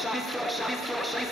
Thank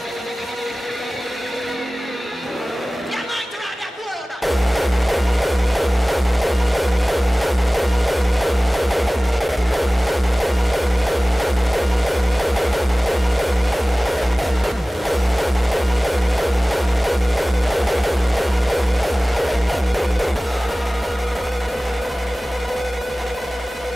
you.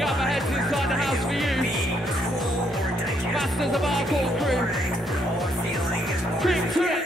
Got my heads inside the house for you. Masters of Hardcore crew. Keep to it.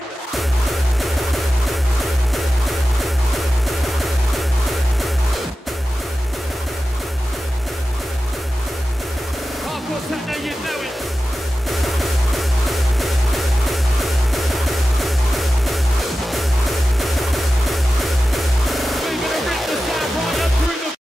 Hardcore techno, you know it.